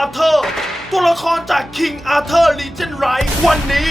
Arthur ตัวละครจาก King Arthur Legend Rise วันนี้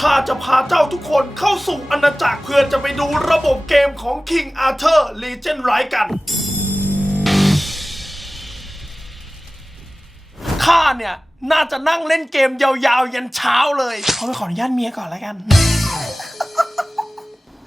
ข้าจะพาเจ้าทุกคนเข้าสู่อาณาจักรเพื่อจะไปดูระบบเกมของ King Arthur Legend Rise กัน ข้าเนี่ย น่าจะนั่งเล่นเกมยาวๆ ยันเช้าเลยเขาไปขออนุญาตเมียก่อนแล้วกัน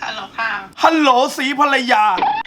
ฮัลโหลค่ะ ฮัลโหลสีภรรยา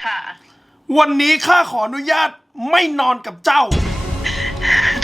ค่ะ วันนี้ข้าขออนุญาตไม่นอนกับเจ้า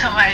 ทำไม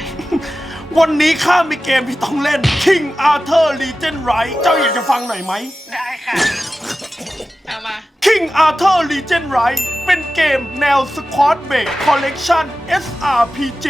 วันนี้ข้ามีเกมที่ต้องเล่น King Arthur Legend Rise เจ้าอยากจะฟังหน่อยไหม ได้ค่ะ เอามา King Arthur Legend Rise เป็นเกมแนว Squad Based Collection SRPG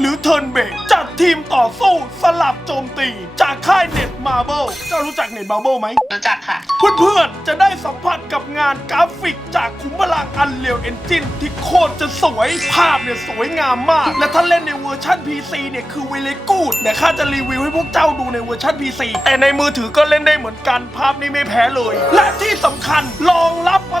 หรือ Turn Based จัดทีมต่อสู้สลับโจมตี จากค่ายเน็ตมาร์เบลเจ้ารู้จักเน็ตมาร์เบลไหม รู้จักค่ะ เพื่อนๆ จะได้สัมผัสกับงานกราฟิกจากคุ้มพลัง Unreal Engine ที่โคตรจะสวย ภาพเนี่ยสวยงามมาก และถ้าเล่นในเวอร์ชัน PC เนี่ยคือเวลกูดเดี๋ยวข้าจะรีวิวให้พวกเจ้าดูในเวอร์ชัน PC แต่ในมือถือก็เล่นได้เหมือนกัน ภาพนี่ไม่แพ้เลย และที่สำคัญรองรับภา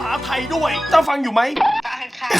ษาไทยด้วยเจ้าฟังอยู่ไหม ได้ค่ะ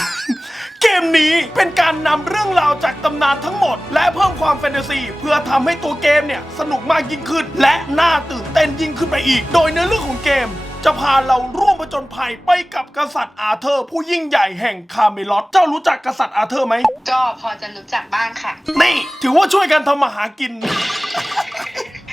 เกมนี้เป็นการนำเรื่องราวจากตำนานทั้งหมด และเพิ่มความแฟนตาซี เพื่อทำให้ตัวเกมเนี่ย สนุกมากยิ่งขึ้น และน่าตื่นเต้นยิ่งขึ้นไปอีก โดยเนื้อเรื่องของเกม จะพาเราร่วมผจญภัยไปกับกษัตริย์อาเธอร์ ผู้ยิ่งใหญ่แห่งคาเมลอตเจ้ารู้จักกษัตริย์อาเธอร์ไหมก็พอจะรู้จักบ้างค่ะ นี่ ถือว่าช่วยกันทำมาหากิน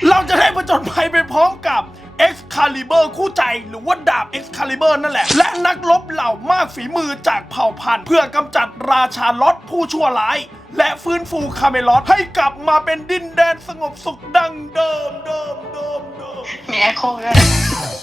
เราจะได้ผจญภัยไปพร้อมกับ Excalibur คู่ใจหรือว่าดาบ Excalibur นั่นแหละ และนักรบเหล่ามากฝีมือจากเผ่าพันธุ์ เพื่อกำจัดราชาลอตผู้ชั่วร้าย และฟื้นฟูคาเมลอตให้กลับมาเป็นดินแดนสงบสุขดังเดิมเดิมเดิมเดิม มีแอคโคด้วย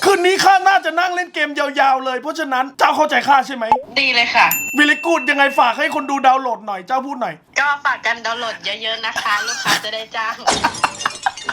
คืนนี้ข้าน่าจะนั่งเล่นเกมยาวๆเลย เพราะฉะนั้นเจ้าเข้าใจข้าใช่ไหมดีเลยค่ะ วิลิกูดยังไงฝากให้คนดูดาวน์โหลดหน่อยเจ้าพูดหน่อย ก็ฝากกันดาวน์โหลดเยอะๆนะคะ ลูกค้าจะได้จ้าง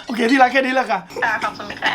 โอเคที่รักแค่นี้แหละค่ะ ค่ะขอบคุณค่ะ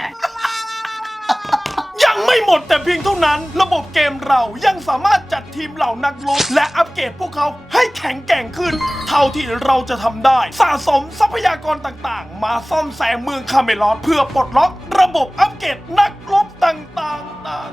ยังไม่หมดแต่เพียงเท่านั้น ระบบเกมเรายังสามารถจัดทีมเหล่านักรบและอัปเกรดพวกเขาให้แข็งแกร่งขึ้น เท่าที่เราจะทำได้ สะสมทรัพยากรต่างๆ มาซ่อมแซมเมืองคาเมลอดเพื่อปลดล็อก ระบบอัปเกรดนักรบต่าง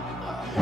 ๆ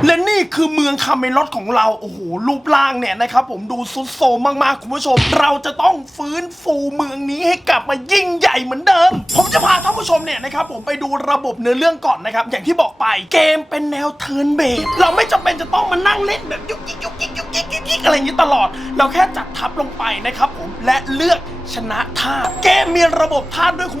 และนี่คือเมืองคาเมลอดของเรา โอ้โห รูปร่างเนี่ยนะครับผมดูซุดโซมมากๆ คุณผู้ชม เราจะต้องฟื้นฟูเมืองนี้ให้กลับมายิ่งใหญ่เหมือนเดิม ผมจะพาท่านผู้ชมเนี่ยนะครับผมไปดูระบบเนื้อเรื่องก่อนนะครับ อย่างที่บอกไปเกมเป็นแนวเทิร์นเบสเราไม่จำเป็นจะต้องมานั่งเล่นแบบยุกยิกยุกยิกยุกยิกยุกยิกอะไรอย่างนี้ตลอด เราแค่จัดทับลงไปนะครับผมและเลือก ชนะธาตุเกมมีระบบธาตุด้วยคุณ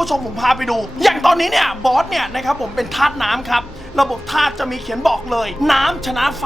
ผู้ชมผมพาไปดู อย่างตอนนี้เนี่ยบอสเนี่ยนะครับผมเป็นธาตุน้ำครับ ระบบธาตุจะมีเขียนบอกเลย น้ำชนะไฟ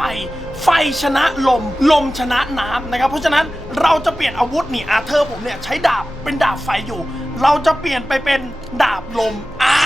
ไฟชนะลม ลมชนะน้ำนะครับ เพราะฉะนั้นเราจะเปลี่ยนอาวุธนี่อาเธอร์ผมเนี่ยใช้ดาบเป็นดาบไฟอยู่ เราจะเปลี่ยนไปเป็นดาบลมอ่า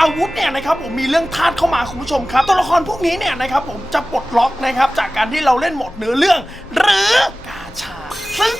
อาวุธเนี่ยนะครับผมมีเรื่องธาตุเข้ามาคุณผู้ชมครับ ตัวละครพวกนี้เนี่ยนะครับผมจะปลดล็อกนะครับจากการที่เราเล่นหมดเนื้อเรื่อง หรือกาชาซึ่ง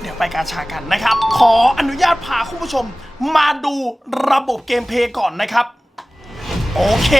เดี๋ยวไปกาชากันนะครับ ขออนุญาตพาคุณผู้ชม มาดูระบบเกมเพย์ก่อนนะครับ โอเค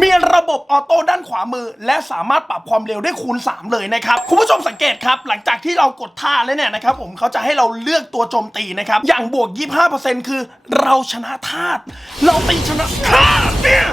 มีระบบออโต้ด้านขวามือ และสามารถปรับความเร็วได้คูณ 3 เลยนะครับ คุณผู้ชมสังเกตครับ หลังจากที่เรากดท่าแล้วเนี่ยนะครับ ผมเขาจะให้เราเลือกตัวโจมตีนะครับ อย่างบวก 25%คือเราชนะธาตุเราตีชนะธาตุเนี่ย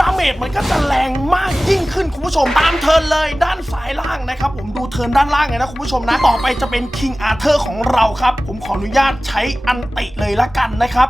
ดาเมจมันก็จะแรงมากยิ่งขึ้นคุณผู้ชม ตามเทินเลยด้านซ้ายล่างนะครับ ผมดูเทิร์นด้านล่างเลยนะคุณผู้ชมนะ ต่อไปจะเป็น King Arthur ของเราครับ ผมขออนุญาตใช้อันติเลยละกันนะครับ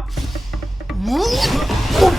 วู้วู้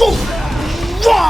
วู้ว้า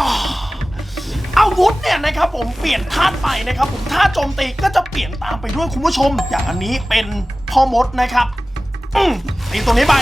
อาวุธเนี่ยนะครับผมเปลี่ยนธาตุไปนะครับผมธาตุโจมตีก็จะเปลี่ยนตามไปด้วยคุณผู้ชม อย่างอันนี้เป็นพ่อมดนะครับ อืมตีตัวนี้ไป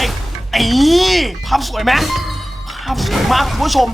ไอ้ภาพสวยไหมภาพสวยมากคุณผู้ชม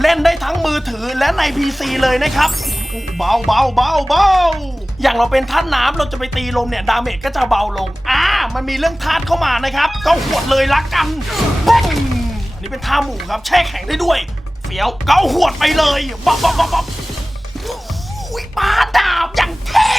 เล่นได้ทั้งมือถือและใน PC เลยนะครับอู้เบาเบาเบาเบาอย่างเราเป็นธาตุน้ำเราจะไปตีลมเนี่ย ดาเมจก็จะเบาลง อ่า มันมีเรื่องธาตุเข้ามานะครับ ก็หวดเลยละกันปุ้งอันนี้เป็นท่าหมู่ครับ แช่แข็งได้ด้วย เฟี้ยวเกาหวดไปเลยบ๊อบบ๊อบบ๊อบบ๊อบอุ้ยปาดาบอย่างเท่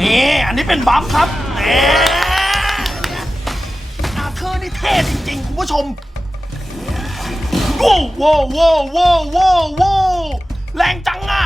นี่ อันนี้เป็นบัฟครับนี่อาเธอร์นี่เท่จริงๆ คุณผู้ชม โว้วโว้วโว้วโว้วโว้โว้แรงจังอะ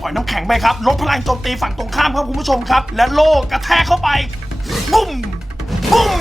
ปล่อยน้ำแข็งไปครับ ลดพลังโจมตีฝั่งตรงข้ามครับคุณผู้ชมครับ และโล่กระแทกเข้าไป บุ้ม บุ้ม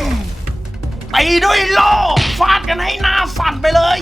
ตีด้วยโล่ฟาดกันให้หน้าสั่นไปเลย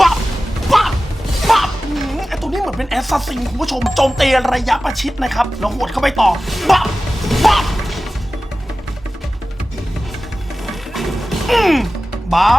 บับบับบับไอตัวนี้เหมือนเป็นแอสซัสซินคุณผู้ชมโจมตีระยะประชิดนะครับ แล้วหวดเข้าไปต่อบับบับ อืมเบา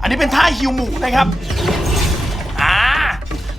อันนี้เป็นท่าฮิวหมูนะครับ อ่า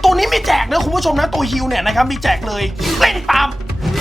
ตัวนี้มีแจกนะคุณผู้ชมนะ ตัวฮิวเนี่ยนะครับมีแจกเลยเล่นตาม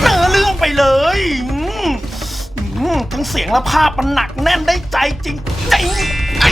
เนื้อเรื่องไปเลยอืมอืมทั้งเสียงและภาพมันหนักแน่นได้ใจจริงจริงไอ้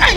ไอ้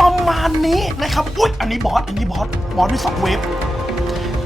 ประมาณนี้นะครับ อุ้ยอันนี้บอส อันนี้บอส บอสด้วยสองเวฟ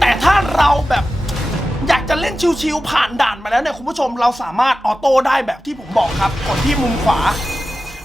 แต่ถ้าเราแบบ อยากจะเล่นชิวๆผ่านด่านมาแล้วเนี่ยคุณผู้ชมเราสามารถออโต้ได้แบบที่ผมบอกครับกดที่มุมขวา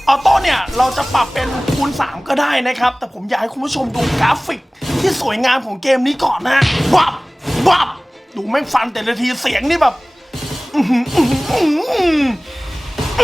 ออโต้เนี่ยเราจะปรับเป็นคูณ 3 ก็ได้นะครับ แต่ผมอยากให้คุณผู้ชมดูกราฟิก ที่สวยงามของเกมนี้ก่อนนะบับบับดูแม่งฟันแต่ละทีเสียงนี่แบบอื้ออ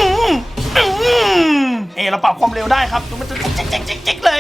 เอเราปรับความเร็วได้ครับดูมันจะจิกจิ๊กจิ๊กจิ๊กเลย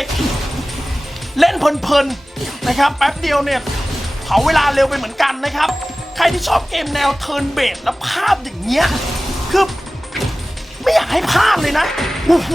เล่นเพลินๆนะครับ แป๊บเดียวเนี่ยเผาเวลาเร็วไปเหมือนกันนะครับ ใครที่ชอบเกมแนวเทิร์นเบสแล้วภาพอย่างเงี้ยคือไม่อยากให้พลาดเลยนะโอ้โห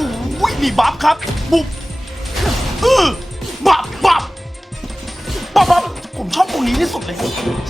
มีบัฟครับ บุบเออบับบับบับบับ ผมชอบตรงนี้ที่สุดเลย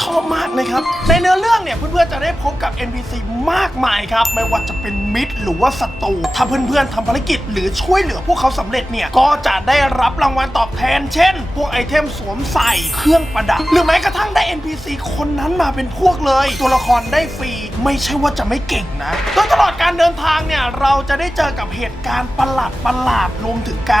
ชอบมากนะครับ ในเนื้อเรื่องเนี่ยเพื่อนๆจะได้พบกับ NPC มากมายครับ ไม่ว่าจะเป็นมิตรหรือว่าศัตรูถ้าเพื่อนๆทำภารกิจหรือช่วยเหลือพวกเขาสำเร็จเนี่ยก็จะได้รับรางวัลตอบแทน เช่น พวกไอเทมสวมใส่เครื่องประดับ หรือแม้กระทั่งได้ NPC คนนั้นมาเป็นพวกเลย ตัวละครได้ฟรีไม่ใช่ว่าจะไม่เก่งนะโดยตลอดการเดินทางเนี่ยเราจะได้เจอกับเหตุการณ์ประหลาดประหลาดรวมถึงกา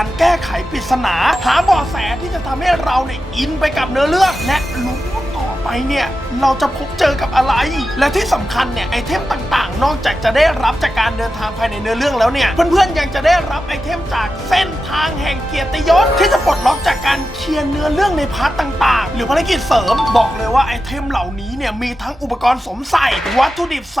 รแก้ไขปริศนาหาเบาะแสที่จะทำให้เราเนี่ยอินไปกับเนื้อเรื่องและรู้ว่าต่อไปเนี่ยเราจะพบเจอกับอะไร และที่สำคัญเนี่ยไอเทมต่างๆ นอกจากจะได้รับจากการเดินทางภายในเนื้อเรื่องแล้วเนี่ย เพื่อนๆยังจะได้รับไอเทมจากเส้นทางแห่งเกียรติยศที่จะปลดล็อกจากการเคลียร์เนื้อเรื่องในพาร์ทต่างๆ หรือภารกิจเสริมบอกเลยว่าไอเทมเหล่านี้เนี่ยมีทั้งอุปกรณ์สวมใส่วัตถุดิบส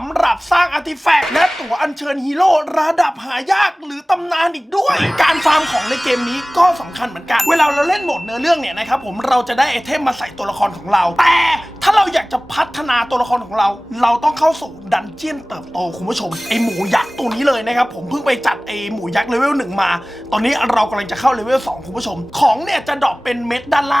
ำหรับสร้างอาร์ติแฟกต์และตั๋วอัญเชิญฮีโร่ระดับหายากหรือตำนานอีกด้วย การฟาร์มของในเกมนี้ก็สำคัญเหมือนกัน เวลาเราเล่นโหมดเนื้อเรื่องเนี่ยนะครับผมเราจะได้ไอเทมมาใส่ตัวละครของเรา แต่ถ้าเราอยากจะพัฒนาตัวละครของเรา เราต้องเข้าสู่ดันเจียนเติบโตคุณผู้ชมไอหมูยักษ์ตัวนี้เลยนะครับผมเพิ่งไปจัดไอหมูยักษ์เลเวลหนึ่งมา ตอนนี้เรากำลังจะเข้าเลเวล2คุณผู้ชม ของเนี่ยจะดรอปเป็นเม็ดด้านล่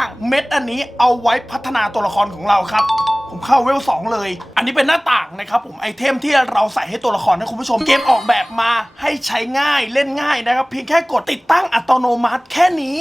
าง เม็ดอันนี้เอาไว้พัฒนาตัวละครของเราครับผมเข้าเวล2เลย อันนี้เป็นหน้าต่างนะครับผมไอเทมที่เราใส่ให้ตัวละครนะคุณผู้ชม เกมออกแบบมาให้ใช้ง่ายเล่นง่ายนะครับเพียงแค่กดติดตั้งอัตโนมัติแค่นี้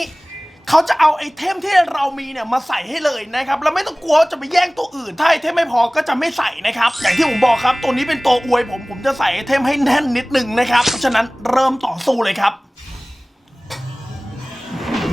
เขาจะเอาไอเทมที่เรามีเนี่ยมาใส่ให้เลยนะครับแล้วไม่ต้องกลัวว่าจะไปแย่งตัวอื่น ถ้าไอเทมไม่พอก็จะไม่ใส่นะครับอย่างที่ผมบอกครับตัวนี้เป็นตัวอวยผมผมจะใส่ไอเทมให้แน่นนิดนึงนะครับเพราะฉะนั้นเริ่มต่อสู้เลยครับ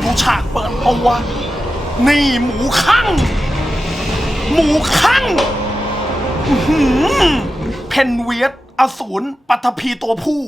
ดูฉากเปิดตัวนี่หมูข้างหมูข้างเพนเวียสอสูรปัทภีตัวผู้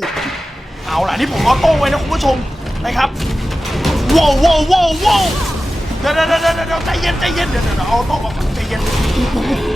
เอาล่ะ นี่ผมเอาโต้ไว้นะคุณผู้ชมนะครับ ว้าวว้าวว้าวว้าวเดี๋ยวเดี๋ยวเดี๋ยวเดี๋ยวใจเย็นใจเย็นเดี๋ยวเดี๋ยวเอาต๊ะออกก่อนใจเย็น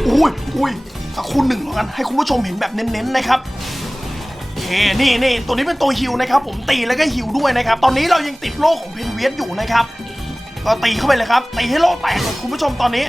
อุ้ยอุ้ยสักคุณหนึ่งแล้วกันให้คุณผู้ชมเห็นแบบเน้นๆนะครับโอเคนี่นี่ตัวนี้เป็นตัวฮิวนะครับ ผมตีแล้วก็ฮิวด้วยนะครับ ตอนนี้เรายังติดโล่ของเพนเวียสอยู่นะครับก็ตีเข้าไปเลยครับตีให้โล่แตกเลยคุณผู้ชมตอนนี้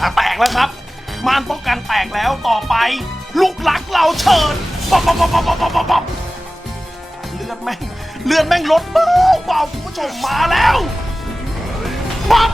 อะแตกแล้วครับมานป้องกันแตกแล้วต่อไป ลูกหลักเราเชิญป๊อปป๊อปป๊อปป๊อปป๊อปป๊อปเลือดแม่ง เลือดแม่งลดเบาเบาคุณผู้ชมมาแล้วปั๊บ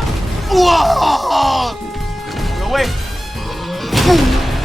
ว้าวแล้วเว้ย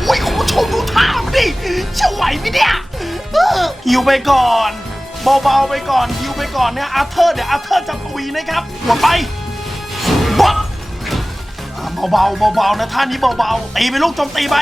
โอ้ยคุณผู้ชมดูท่ามันดิจะไหวไหมเนี่ยเออฮิวไปก่อนเบาๆไปก่อนฮิวไปก่อนเนี่ยอาเธอร์เดี๋ยวอาเธอร์จะตุยนะครับหัวไปปั๊บอ่าเบาๆเบาๆนะท่านี้เบาๆตีไปลูกโจมตีไป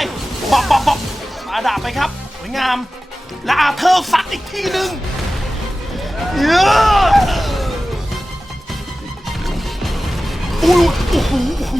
ปั๊บปั๊บปั๊บมาดาบไปครับสวยงาม และอาเธอร์ซัดอีกทีหนึ่ง อุ้ยโอ้โหโอ้โห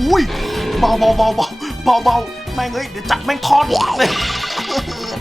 เบาเบาเบาเบาเบาเบาแม่งเอ้ยเดี๋ยวจัดแม่งทอดเลย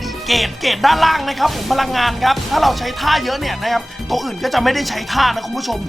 นี่เกรดเกรดด้านล่างนะครับ ผมพลังงานครับ ถ้าเราใช้ท่าเยอะเนี่ยนะครับตัวอื่นก็จะไม่ได้ใช้ท่านะคุณผู้ชม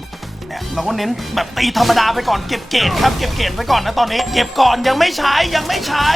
เนี่ยเราก็เน้นแบบตีธรรมดาไปก่อนเก็บเกรดครับเก็บเกรดไว้ก่อนนะตอนนี้ เก็บก่อนยังไม่ใช้ยังไม่ใช้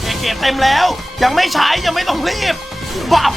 เกรดเกรดเต็มแล้ว ยังไม่ใช้ยังไม่ต้องรีบวับ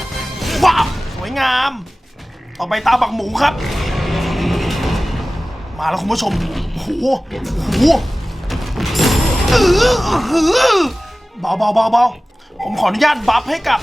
วับสวยงาม ต่อไปตาบักหมูครับ มาแล้วคุณผู้ชมโอ้โหโอ้โหเออเออเบาเบาเบาเบาผมขออนุญาตบัฟให้กับ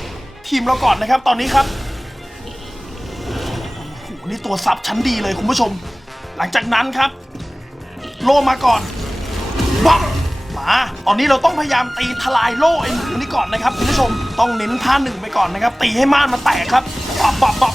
ทีมเราก่อนนะครับ ตอนนี้ครับโอ้โหนี่ตัวซับชั้นดีเลยคุณผู้ชม หลังจากนั้นครับ โล่มาก่อนบับมาตอนนี้เราต้องพยายามตีทลายโล่ไอ้หมูนี่ก่อนนะครับคุณผู้ชม ต้องเน้นท่าหนึ่งไปก่อนนะครับ ตีให้ม่านมันแตกครับบับบับบับ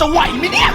จะไหวไหมเนี่ย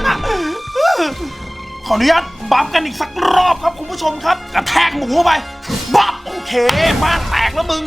ขออนุญาตบัฟกันอีกสักรอบครับคุณผู้ชมครับกระแทกหมูเข้าไปบัฟโอเคม่านแตกแล้วมึง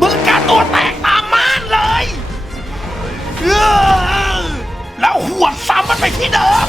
มึงกัดตัวแตกตามม่านเลยเออแล้วหัวดซ้ำมันไปที่เดิม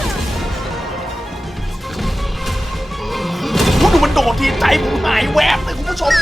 คุณดูมันโดดทีใจผมหายแวบเลยคุณผู้ชม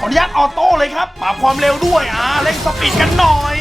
ขออนุญาตออโต้เลยครับปรับความเร็วด้วยอ่าเร่งสปีดกันหน่อย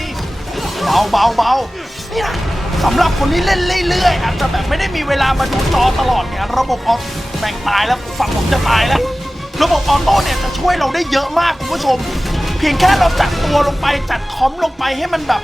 เบาเบาเบาเนี่ยสำหรับคนที่เล่นเรื่อยๆอาจจะแบบไม่ได้มีเวลามาดูจอตลอดเนี่ยระบบออแบ่งตายแล้วฝั่งผมจะตายแล้ว ระบบออโต้เนี่ยจะช่วยเราได้เยอะมากคุณผู้ชม เพียงแค่เราจัดตัวลงไปจัดคอมลงไปให้มันแบบ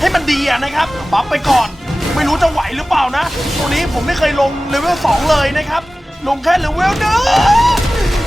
ให้มันดีอะนะครับบัฟไปก่อน ไม่รู้จะไหวหรือเปล่านะ ตัวนี้ผมไม่เคยลงเลเวล2เลยนะครับ ลงแค่เลเวลหนึ่ง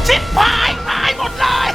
ชิดพายตายหมดเลย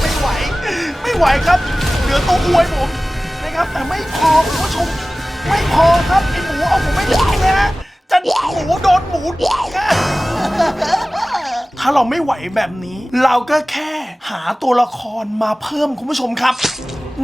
ไม่ไหว ไม่ไหวครับเหลือตัวอวยผม นะครับ แต่ไม่พอคุณผู้ชมไม่พอครับไอหมูเอาผมไม่ได้นะจะหมูโดนหมูแค่ถ้าเราไม่ไหวแบบนี้ เราก็แค่หาตัวละครมาเพิ่มคุณผู้ชมครับ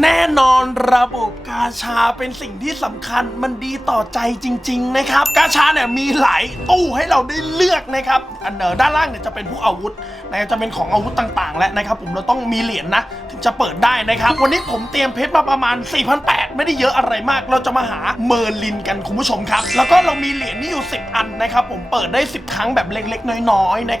แน่นอนระบบกาชาเป็นสิ่งที่สำคัญมันดีต่อใจจริง ๆ นะครับ กาชาเนี่ยมีหลายตู้ให้เราได้เลือกนะครับ อันเนอด้านล่างเนี่ยจะเป็นพวกอาวุธนะจะเป็นของอาวุธต่างๆ และนะครับผมเราต้องมีเหรียญนะ ถึงจะเปิดได้นะครับ วันนี้ผมเตรียมเพชรมาประมาณ 4,800 ไม่ได้เยอะอะไรมาก เราจะมาหาเมอร์ลินกันคุณผู้ชมครับ แล้วก็เรามีเหรียญนี่อยู่ 10 อันนะครับผมเปิดได้ 10 ครั้งแบบเล็กๆ น้อยๆนะ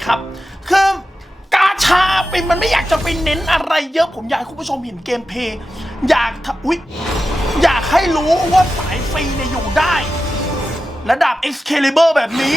ครับคือ ชาเป็นมันไม่อยากจะไปเน้นอะไรเยอะผมอยากให้คุณผู้ชมเห็นเกมเพย์อยากทะอุ๊ยอยากให้รู้ว่าสายฟรีเนี่ยอยู่ได้ ระดับ Excalibur แบบนี้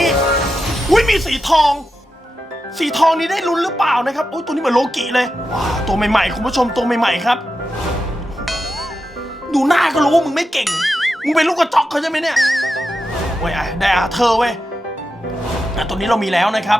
อุ้ยมีสีทอง สีทองนี้ได้ลุ้นหรือเปล่านะครับอุ้ยตัวนี้เหมือนโลกิเลยว้าวตัวใหม่ๆคุณผู้ชมตัวใหม่ๆครับ ดูหน้าก็รู้ว่ามึงไม่เก่ง มึงเป็นลูกกระจอกเขาใช่ไหมเนี่ยเว้ยไอ้ได้อาเธอร์เว้ยแต่ตัวนี้เรามีแล้วนะครับ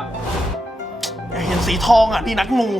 เห็นสีทองอะนี่นักงู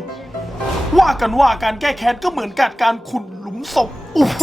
ว่ากันว่าการแก้แค้นก็เหมือนกับการขุดหลุมศพโอ้โห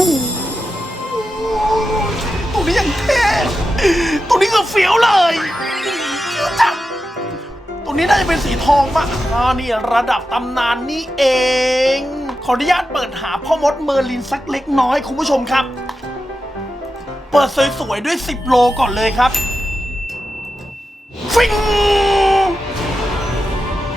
ตัวนี้ยังเท่ตัวนี้ก็เฟี้ยวเลยเฟี้ยวจัดตัวนี้น่าจะเป็นสีทองมากอ่านี่ระดับตำนานนี่เอง ขออนุญาตเปิดหาพ่อมดเมอร์ลินสักเล็กน้อยคุณผู้ชมครับ เปิดสวยๆด้วย 10 โลก่อนเลยครับ ฟิง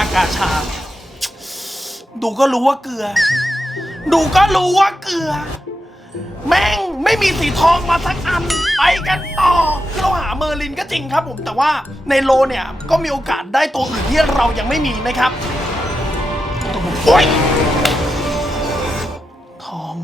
ดูหน้ากาชา ดูก็รู้ว่าเกลือ ดูก็รู้ว่าเกลือ แม่งไม่มีสีทองมาสักอัน ไปกันต่อคือเราหาเมอร์ลินก็จริงครับผม แต่ว่าในโลเนี่ย ก็มีโอกาสได้ตัวอื่นที่เรายังไม่มีนะครับโอ้ยทอง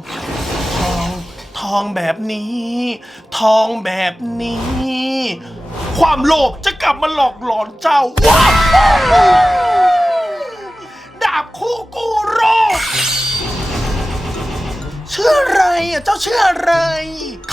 ทอง ทองแบบนี้ ทองแบบนี้ ความโลภจะกลับมาหลอกหลอนเจ้าว้าวดา คู่กูโรคชื่ออะไรอะเจ้าชื่ออะไร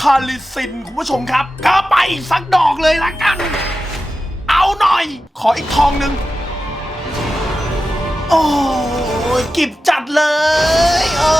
คาลิซินคุณผู้ชมครับก็ไปอีกสักดอกเลยละกัน เอาหน่อย ขออีกทองหนึ่งโอ้ยกิบจัดเลยโอ้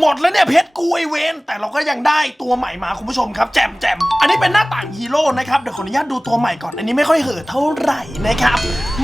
หมดแล้วเนี่ยเพชรกูไอเวนแต่เราก็ยังได้ตัวใหม่มาคุณผู้ชมครับแจมแจมอันนี้เป็นหน้าต่างฮีโร่นะครับเดี๋ยวขออนุญาตดูตัวใหม่ก่อน อันนี้ไม่ค่อยเห่อเท่าไหร่นะครับ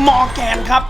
มอร์แกนครับ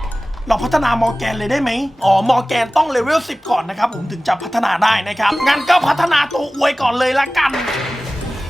เราพัฒนามอร์แกนเลยได้ไหมอ๋อมอร์แกนต้องเลเวล10 ก่อนนะครับ ผมถึงจะพัฒนาได้นะครับ งั้นก็พัฒนาตัวอวยก่อนเลยละกัน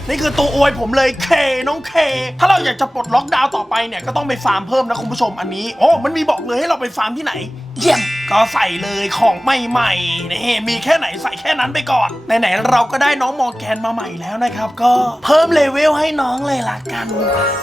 นี่คือตัวอวยผมเลยเคน้องเค ถ้าเราอยากจะปลดล็อกดาวน์ต่อไปเนี่ยก็ต้องไปฟาร์มเพิ่มนะคุณผู้ชมอันนี้โอ้มันมีบอกเลยให้เราไปฟาร์มที่ไหน เยี่ยมก็ใส่เลยของใหม่ๆนี่มีแค่ไหนใส่แค่นั้นไปก่อนไหนๆเราก็ได้น้องมอร์แกนมาใหม่แล้วนะครับ ก็เพิ่มเลเวลให้น้องเลยละกัน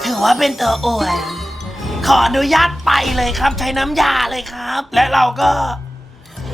ถือว่าเป็นตัวอวย ขออนุญาตไปเลยครับ ใช้น้ำยาเลยครับ และเราก็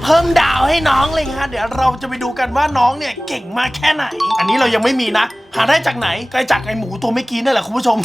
เพิ่มดาวให้น้องเลยฮะเดี๋ยวเราจะไปดูกันว่าน้องเนี่ยเก่งมากแค่ไหน อันนี้เรายังไม่มีนะ หาได้จากไหนก็จากไอหมูตัวเมื่อกี้นั่นแหละคุณผู้ชม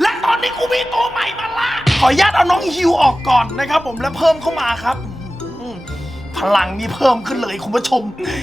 และตอนนี้กูมีตัวใหม่มาละขออนุญาตเอาน้องฮิวออกก่อนนะครับ ผมแล้วเพิ่มเข้ามาครับพลังนี่เพิ่มขึ้นเลยคุณผู้ชม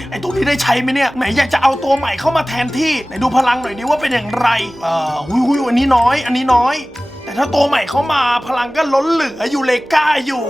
ไอตัวนี้ได้ใช้ไหมเนี่ยไหนอยากจะเอาตัวใหม่เข้ามาแทนที่ไหนดูพลังหน่อยดิว่าเป็นอย่างไรเอ่อหุยหุยอันนี้น้อย อันนี้น้อย แต่ถ้าตัวใหม่เข้ามาพลังก็ล้นเหลืออยู่เลก้าอยู่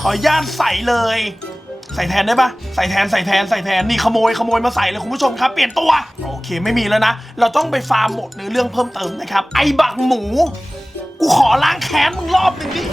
ขออนุญาตใส่เลย ใส่แทนได้ปะใส่แทนใส่แทนใส่แทนนี่ขโมยขโมยมาใส่เลยคุณผู้ชมครับ เปลี่ยนตัว โอเคไม่มีแล้วนะ เราต้องไปฟาร์มหมดเนื้อเรื่องเพิ่มเติมนะครับ ไอ้บักหมู กูขอล้างแค้นมึงรอบหนึ่งดิ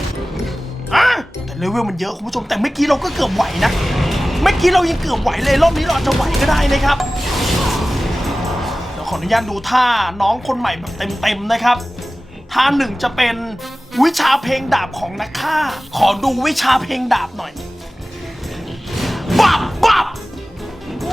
อะแต่เลเวลมันเยอะคุณผู้ชมแต่เมื่อกี้เราก็เกือบไหวนะเมื่อกี้เรายังเกือบไหวเลยรอบนี้เราอาจจะไหวก็ได้นะครับเดี๋ยวขออนุญาตดูท่าน้องคนใหม่แบบเต็มๆนะครับ ท่าหนึ่งจะเป็นวิชาเพลงดาบของนักฆ่า ขอดูวิชาเพลงดาบหน่อยบับบับ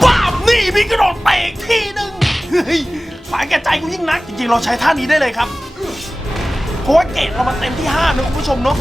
บับนี่มีกระโดดเตะอีกทีหนึ่งเฮ้ยฝาแก่ใจกูยิ่งนัก จริงๆ เราใช้ท่านี้ได้เลยครับ เพราะว่าเกรดเรามาเต็มที่5นะคุณผู้ชมเนาะ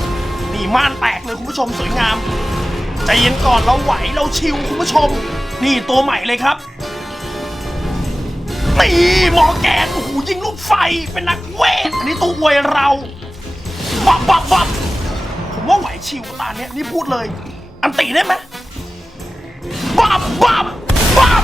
นี่ม่านแตกเลยคุณผู้ชมสวยงามใจเย็นก่อนเราไหวเราชิวคุณผู้ชม นี่ตัวใหม่เลยครับ นี่หมอแกนโอ้โหยิงลูกไฟเป็นนักเวทอันนี้ตัวอวยเราบับบับบับผมว่าไหวชิวตาเนี้ยนี่พูดเลย อันตีได้ไหมบับบับบับ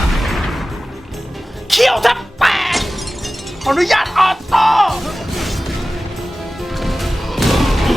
เขี้ยวแทบแตกขออนุญาตออโต้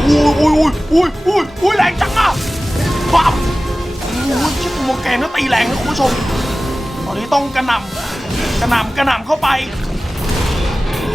อุ้ยอุ้ยอุ้ยอุ้ยอุ้ยอุ้ยแรงจังอะบับโอ้ยชิบหมอแกนก็ตีแรงนะคุณผู้ชมตอนนี้ต้องกระหน่ำ กระหน่ำกระหน่ำเข้าไป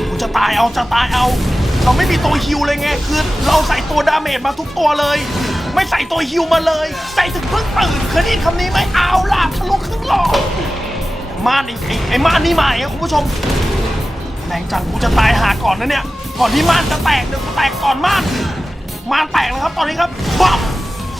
กูจะตายเอาจะตายเอา เราไม่มีตัวฮิวเลยไงคือเราใส่ตัวดาเมจมาทุกตัวเลย ไม่ใส่ตัวฮิวมาเลย ใส่ถึงเพิ่งตื่นเคยได้ยินคำนี้ไหมเอาล่ะทะลุครึ่งหลอดม่านไอ้ไอ้ไอ้ม่านนี่มาอ่คุณผู้ชมแรงจังกูจะตายหาก่อนนะเนี่ย ก่อนที่ม่านจะแตกเดี๋ยวกูแตกก่อนม่านม่านแตกแล้วครับตอนนี้ครับบับ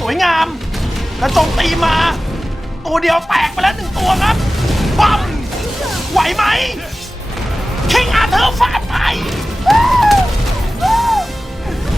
สวยงาม แล้วโจมตีมา ตัวเดียวแตกไปแล้วหนึ่งตัวครับปั๊ม ไหวไหมคิงอาเธอร์ฟาดไป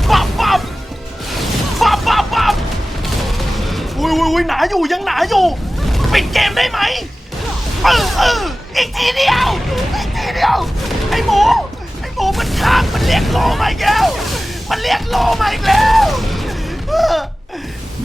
ปั๊บปับปับปับปับอุ้ยอุ้ยอุ้ยหนาอยู่ยังหนาอยู่ ปิดเกมได้ไหมเออเอออีกทีเดียวอีกทีเดียวไอ้หมูไอ้หมูมันข้างมันเรียกโลมาอีกแล้ว มันเรียกโลมาอีกแล้ว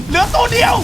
เหลือตัวเดียว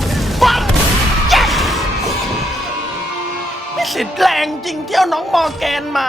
สิทธิ์แรงจริงเที่ยวน้องมอร์แกนมา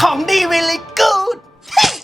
ของดีเวลิกูด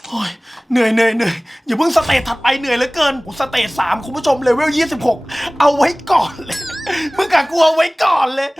โอ้ยเหนื่อยเหนื่อยเหนื่อยอย่าเพิ่งสเตจถัดไปเหนื่อยเหลือเกินโอ้สเตจสามคุณผู้ชมเลเวล26 เอาไว้ก่อนเลยมึงกะกลัวไว้ก่อนเลย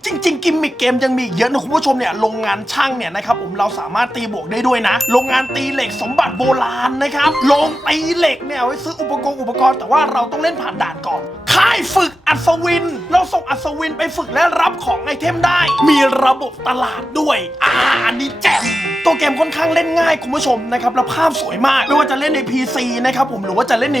จริง ๆ กิมมิกเกมยังมีอีกเยอะนะคุณผู้ชมเนี่ยโรงงานช่างเนี่ยนะครับผมเราสามารถตีบวกได้ด้วยนะ โรงงานตีเหล็กสมบัติโบราณนะครับโรงตีเหล็กเนี่ยไว้ซื้ออุปกรณ์อุปกรณ์แต่ว่าเราต้องเล่นผ่านด่านก่อน ค่ายฝึกอัศวิน เราส่งอัศวินไปฝึกและรับของไอเทมได้ มีระบบตลาดด้วยอ่าอันนี้แจ่มตัวเกมค่อนข้างเล่นง่ายคุณผู้ชมนะครับแล้วภาพสวยมาก ไม่ว่าจะเล่นใน PC นะครับผมหรือว่าจะเล่นใน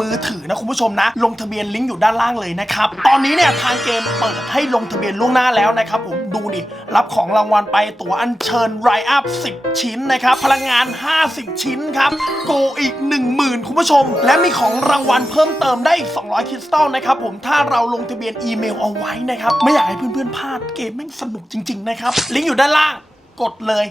มือถือนะคุณผู้ชมนะ ลงทะเบียนลิงก์อยู่ด้านล่างเลยนะครับ ตอนนี้เนี่ยทางเกมเปิดให้ลงทะเบียนล่วงหน้าแล้วนะครับผมดูดิรับของรางวัลไปตั๋วอัญเชิญไรอัพ 10 ชิ้นนะครับพลังงาน 50 ชิ้นครับโกอีก 10,000 คุณผู้ชม และมีของรางวัลเพิ่มเติมได้อีก 200 คริสตัลนะครับผมถ้าเราลงทะเบียนอีเมลเอาไว้นะครับ ไม่อยากให้เพื่อนๆพลาดเกมแม่งสนุกจริง ๆ นะครับ ลิงก์อยู่ด้านล่างกดเลย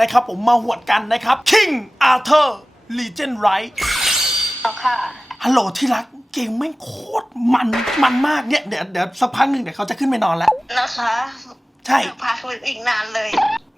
นะครับผมมาหวดกันนะครับ King Arthur Legend Right เอาค่ะฮัลโหลที่รักเกมแม่งโคตรมันมันมากเนี่ยเดี๋ยวเดี๋ยวสักพักหนึ่งเดี๋ยวเขาจะขึ้นไปนอนแล้ว นะคะใช่พักอีกนานเลย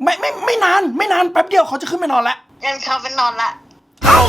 ไม่ไม่ไม่นาน ไม่นานแป๊บเดียวเขาจะขึ้นไปนอนแล้ว งั้นเขาไปนอนละ เอา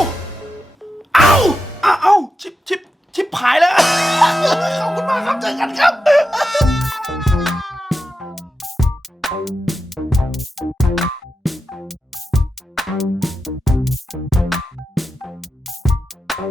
เอาเอาเอาชิปชิป ชิบหายแล้ว ขอบคุณมากครับเจอกันครับ